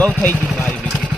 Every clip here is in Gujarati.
બહુ થઈ ગઈ મારી બીજી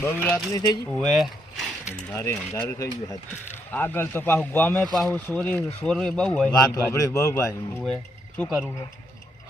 બહુ રાત નહીં થઈ ગઈ? ઓએ અંધારે અંધારું થઈ ગયું હતું આગળ તો પાછું ગામે પાછું સોરી ચોરી બહુ હોય વાત આપણે બહુ પાછી ઓએ શું કરવું છે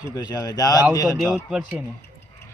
શું કરશે હવે જવા આવું તો દેવું જ પડશે ને.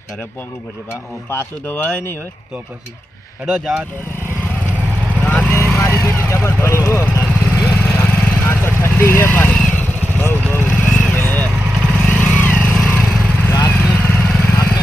ઘરે પહોંચવું પડશે પાછું તો વળાય નહીં હોય. તો પછી. હડો જવા તો રાતે મારી બીજી જબર પડી ગયો. આ તો ઠંડી છે મારી બહુ બહુ રાતની આપણે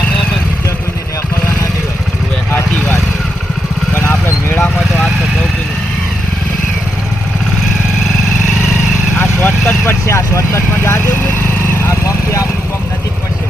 એને પણ બીજા કોઈને નેપાળવા ના દેવાય. ઓએ સાચી વાત છે પણ આપણે મેળામાં તો આજ તો બહુ પેલું આ શોર્ટકટ પડશે આ શોર્ટકટમાં જવા દેવું આ પંપથી આપણું પંપ નજીક પડશે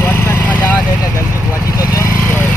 શોર્ટકટમાં જવા દે એટલે જલ્દી પહોંચી તો જો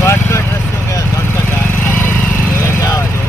શોર્ટકટ રસ્તો કે શોર્ટકટ આ. હવે જવા દો.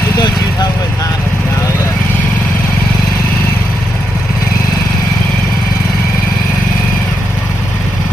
સીધો ચીઠા હોય ના જવા દો.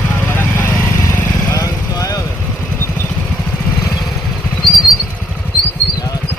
આ વળાંક મારે. વળાંક તો આવ્યો હવે. જવા દો.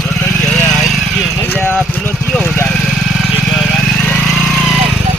વતનજી હવે આવી ગયું ને? એટલે આ પેલો કયો ઉડાડે એક રાખજો. એટલે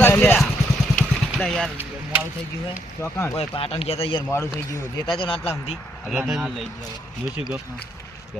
યાર મોડું થઈ ગયું હે. ચોકણ. ઓય પાટણ જતા યાર મોડું થઈ ગયું. દેતા જો ને આટલા સુધી. ના લઈ જાવ હું શું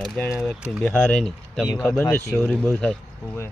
અજાણ્યા વ્યક્તિ બિહારે નહીં તમને ખબર ને ચોરી બહુ થાય. ઓએ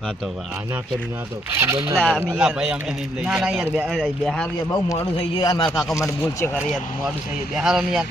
હા તો આ ના તો ખબર એટલે ના અમે પડે. અલા યાર- ભાઈ અમે નહીં લઈ ના ના યાર બિહાર યાર બહુ મોડું થઈ ગયું યાર. મારા કાકો મને બોલશે ખરે યાર મોડું થઈ ગયું. બિહારો ને યાર.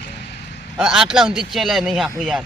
હવે આટલા સુધી જ છે લે નહીં આપું યાર.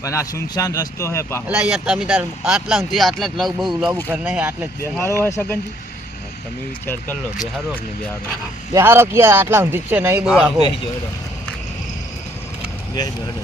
પણ આ સુનસાન રસ્તો હે પાહો. એટલે યાર તમે તાર આટલા સુધી આટલે જ લવ બહુ લગ કર નહીં આટલે જ બિહારો બેહારો હે સગનજી. તમે વિચાર કરી લો બિહારો કે બિહારો? બિહારો કે આટલા સુધી છે નહીં બહુ આખો. બેહી જાઓ, હેડો. બેસજો, હેડો.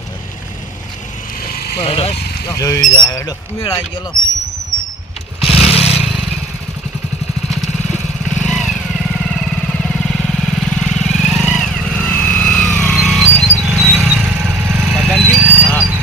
બસ જોઈ જાય હેડો.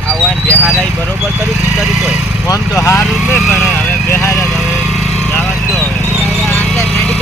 આ વાન બેહારાઈ બરોબર કર્યું કર્યું તો ફોન તો સારું છે પણ હવે બિહાર જ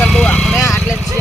મેડિકલ બહુ આપણે આટલે જ છે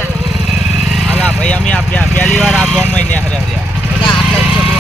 અલા ભાઈ અમે આપ્યા પહેલી વાર આ ગામમાં ને હરે હર્યા એટલે આટલે જ છે બહુ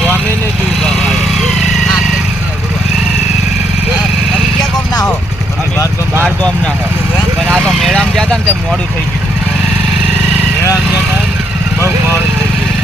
કોમે ને જોયું તમે ક્યાં કોમ ના હો? અમે બાર ગામ ના હો. પણ આ તો મેળામાં ગયા હતા ને તે મોડું થઈ ગયું. મેળામાં ગયા હતા બહુ મોડું થઈ ગયું.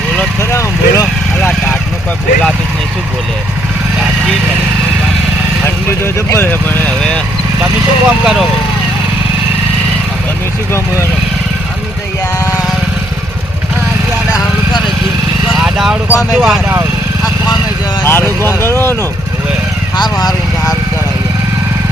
બોલો ખરા બોલો. અલા કાટનું કોઈ બોલાતું જ નહીં. શું બોલે. ઠંડી તો જબ્બર છે પણ હવે તમે શું કામ કરો? તમે શું કામ કરો? અમે તો યાર આ જ્યાં કરે છે. આડાવડું કોમે કોમ જાય. સારું આ કોમે જવાનું કામ કરવાનું? સારું સારું સારું કરાય.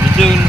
બીજું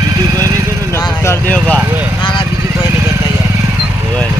બીજું કોઈ નહીં કરું ને ઉતાર દેવ. ના ના બીજું કોઈ નહીં કરતા યાર. હોય ને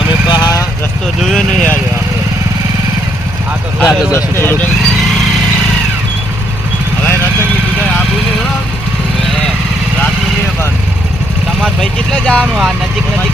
અમે પહા રસ્તો જોયો નહીં યાર. આપણે આ તો સારું. થોડુંક. હવે રતનજી બીજા આબુ નહીં હો ઓવે. રાતનું નહીં આવવાનું. તમાર ભાઈ કેટલે જવાનું આ નજીક નજીક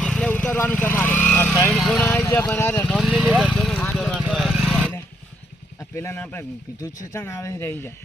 કેટલે ઉતરવાનું તમારે. ત્રણ ખૂણા આવી ગયા પણ આને નોમ નહીં લીધો. પેલા ને આપણે કીધું છે ચાણ આવે રહી જાય.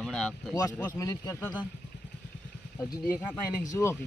હમણાં પોસ પોસ મિનિટ કરતા હતા હજુ દેખાતા એને જુઓ કે.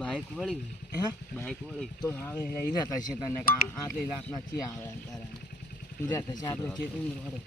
બાઈક વળી હે? બાઈક વળી તો આવે ઈરા થશે તને આટલી લાખના ક્યાં આવે અંધારા ઈરા થશે આપણે પડે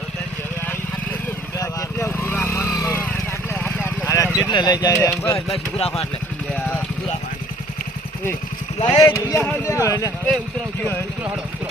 રતનજી હવે આવી ગયા. બીજા વાર. કેટલે ઉભું રાખવાનું? આટલે, આટલે, આટલે. અરે કેટલે લઈ જાય એમ બસ કરી. બસ પૂરા ફાટલે લે. પૂરા ફાટલે એ, લા, એ, જીયા લે. એ, ઉતરો, ઉતરો, ઉતરો, હડો ઉતરો.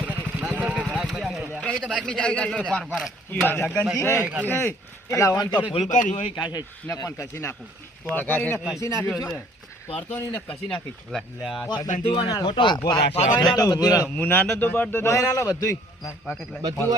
બધું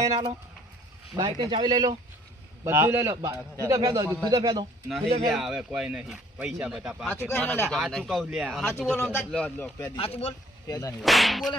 બાઈક ચાવી લઈ લો બધું લઈ લો. ખુદે ફેંદો ખુદે ફેંદો. નહીં. હવે કોઈ નહીં. પૈસા બધા સાચું કહે લે. સાચું કહું લે સાચું બોલો લો લો પેદી સાચું બોલ. ફેંદો. સાચું બોલે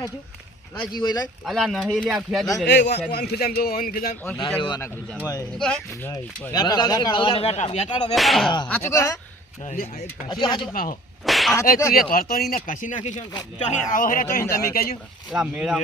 હોય લઈ અલા નહીં લ્યા ફેંદી દે, એ. જો ઓન ખુજામ. ઓન. સાચું નહીં. સાચું કહે? હજુ, હજુ. આ તું એ ધરતો નહીં ને કસી નાખીશું ને ચોહી આવો હેરા ચોહી તમે કહેજો. લા મેળા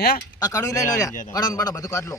હે? આ કડવી લઈ લો લ્યા. કડમ બડમ બધું કાઢ લો.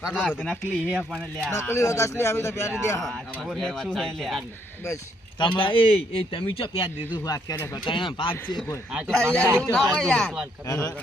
કાઢ લો બધું. નકલી હે પણ લ્યા. નકલી હોય આવી તો પ્યારી દે હા. આ છોર હે શું હે લ્યા? બસ. તમે એ એ તમે ચો પ્યાજ દીધું વાત કરે તો? તને ભાગ છે કોઈ? આ તો યાર, યાર, એવું ના હોય યાર.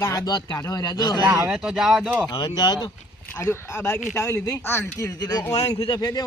બા દોત કાઢો હેરા જો હવે તો જવા દો. હવે જવા દો. આ આ બાઈકની ચાવી લીધી આ લીધી, લીધી. ઓય ખુજા ફેદે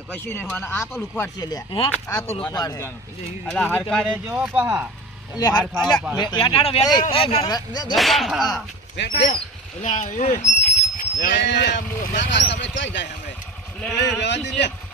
કશું નહીં. આ તો લુકવાડ છે લ્યા. આ તો લુકવાડ છે. અલા પહા લે માર ખાવા પાડે. વેટાડો એ, એ, વેટાડો દે, દે, દે, હા. વેટાડો એલા એ એ, મુ- ના, ના, તમે ચોઈ જાય હમણે. એ રેવા દે લે. ચિયા રે?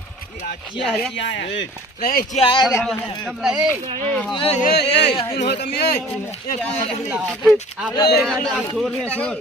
છોર છોર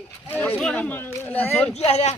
છોડ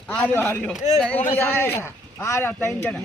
આર્યો આર્યો આર્યા ત્રણ જણા.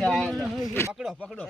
પકડો પકડો.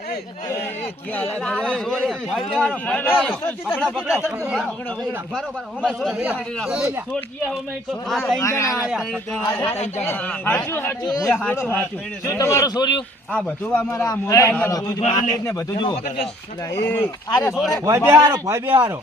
આરે. ભોય બેહારો ભોય બેહારો.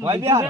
ભોય બેહારો.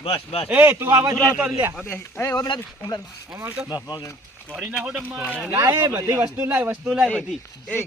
બસ બસ એ તું આવાજ રહેતો ને લ્યા. બસ પકડ તોડી નાખો તો મારે. લાય બધી વસ્તુ લાય વસ્તુ લાય બધી એ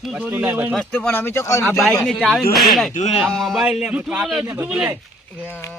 શું વસ્તુ લાય વસ્તુ પણ અમે આ બાઈકની ચાવી લાય. આ મોબાઈલ ને કાપી ને બધું લાય.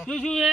શું શું હે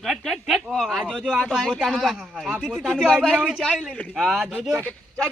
ઘટ ઘટ ઘટ. આ જોજો આ તો પોતાનું આ પોતાનું બાઈક ને- આ જોજો.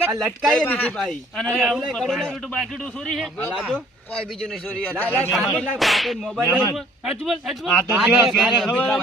આ લટકાઈ દીધી ભાઈ. અને આવું પાકીટું બાકીટું સોરી હે? આ લાજો. કોઈ બીજું નહીં પાકીટ, મોબાઈલ. આ તો આ કેવો આ ખબર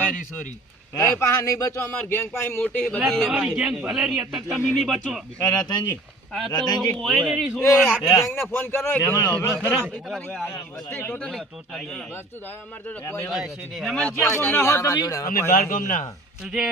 એ પાહા નહીં બચો અમાર ગેંગ પાસે મોટી બધી. ગેંગ ભલે રહી, અત્યારે તમે નહીં બચો. રતનજી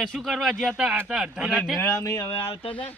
શું કરવા ગયા હતા આવતા હતા.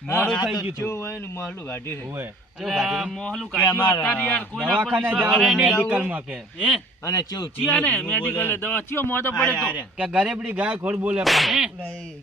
મોડું થઈ હોય ને મોહલું ગરીબડી ખોડ બોલે.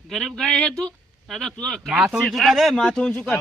ગરીબ ગાય હે તું? માથું ઊંચું. કરે માથું ઊંચું કર.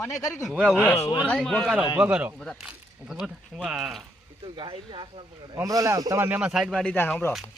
ઓને કરી તું ઓવે, ઓવે. ઊભો કરો ઊભો કરો. હમરો લાવ તમારા મહેમાન સાઈડમાં જાય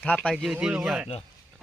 થાપ પાઈ જેવી તેવી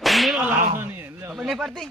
ઓય, ન્યા. મેલો લાવશો નહીં. લે. ખબર નહીં પડતી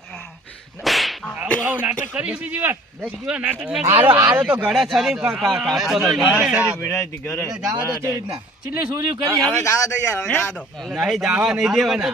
આવું આવું નાટક કરીશ બીજી વાર બીજી વાર નાટક ના આરો આરો તો ગળે શરીફ કા કા કાઢતો તો ઘરે. જાવા દો રીતના કરી આવી? જાવા દો યાર હવે જાવા દો. નહીં જાવા નહીં દેવાના.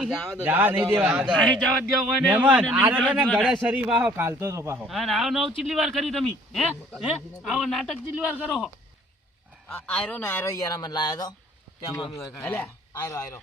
જાવા નહીં દેવાના. નહીં જવા દેવા હોય ને મહેમાન આરો ને દેવાના. ગળે છરી કાલતો તો પાહો. હા આવો નવ ચીલી વાર કરી તમે હે? હે? આવો નાટક ચીલી વાર કરો હો. આયરો ને આયરો યાર મને લાયા તો. ત્યાં મમ્મી હોય. આયરો આયરો.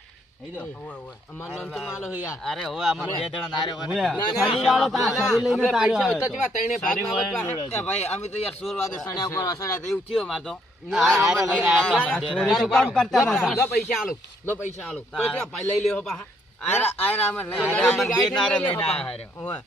ઓય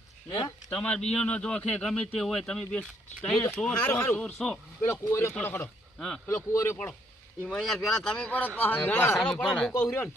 બીજો ના? તમાર જોખે ગમે તે હોય તમે બે ત્રણે સોર હારું, સો હારું. સોર સો પેલો કુવર્યો પડો પડો હા પેલો કુંવરિયો પડો ઈમાં યાર પેલા તમે પડો હા, પડો, કહું રહ્યો ને.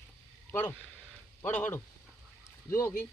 પડો પડો પડો. જુઓ કી.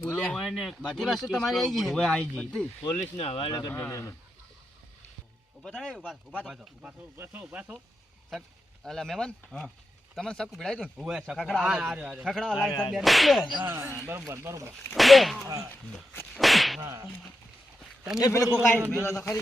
બોલ્યા. બધી વસ્તુ તમારી આવી ગઈ. ઓવે આઈ ગઈ. પોલીસને હવાલે કરી દેજો ઊભા થાય ઊભા ઊભા થાઓ. પાછો પાછો પાછો અલા મહેમાન હા. તમને સકુ ભીડાઈ સખડા બરોબર બરોબર. તો ખરી.